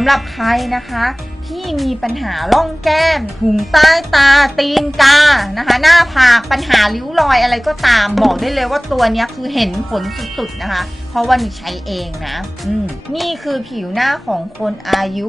สำหรับใครนะคะที่มีปัญหาร่องแก้มถุงใต้ตา ตีนกานะคะ หน้าผากปัญหาริ้วรอยอะไรก็ตามบอกได้เลยว่าตัวนี้คือเห็นผลสุดๆนะคะ เพราะว่าหนูใช้เองนะอืนี่คือผิวหน้าของคนอายุ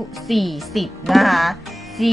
40 นะคะ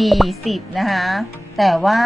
40 นะคะแต่ว่า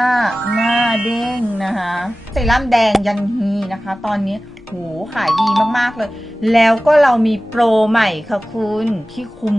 หน้าเด้งนะคะ เซรั่มแดงยันฮีนะคะ ตอนนี้ โหขายดีมากๆเลย แล้วก็เรามีโปรใหม่ค่ะคุณที่คุ้ม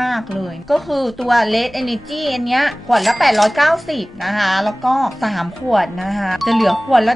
มาก ๆเลย ก็คือตัว Red Energy อันเนี้ยขวดละ 890 นะคะ แล้วก็ 3 ขวดนะคะ จะเหลือขวดละ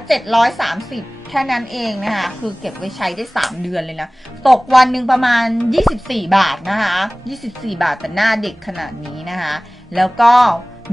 730แค่นั้นเองนะคะ คือเก็บไว้ใช้ได้ 3 เดือนเลยนะ ตกวันหนึ่งประมาณ 24 บาทนะคะ 24 บาทแต่หน้าเด็กขนาดนี้นะคะ แล้วก็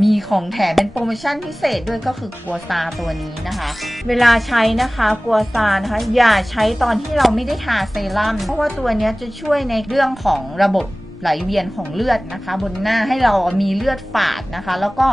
มีของแถมเป็นโปรโมชั่นพิเศษด้วยก็คือกัวซาตัวนี้นะคะ เวลาใช้นะคะกัวซานะคะอย่าใช้ตอนที่เราไม่ได้ทาเซรั่มเพราะว่าตัวนี้จะช่วยในเรื่องของระบบไหลเวียนของเลือดนะคะ บนหน้าให้เรามีเลือดฝาดนะคะ แล้วก็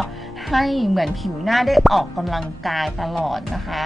ให้เหมือนผิวหน้าได้ออกกำลังกายตลอดนะคะ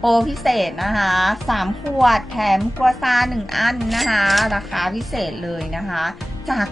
โปรพิเศษนะคะ 3 ขวดแถมกัวซา 1 อันนะคะ ราคาพิเศษเลยนะคะ จาก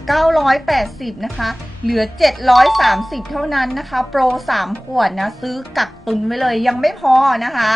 980 นะคะ เหลือ 730 เท่านั้นนะคะ โปร 3 ขวดนะ ซื้อกักตุนไว้เลยยังไม่พอนะคะ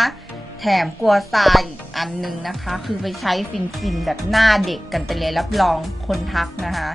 แถมกลัวซาอีกอันหนึงนะคะ คือไปใช้ฟินๆแบบหน้าเด็กกันไปเลยรับรองคนทักนะคะ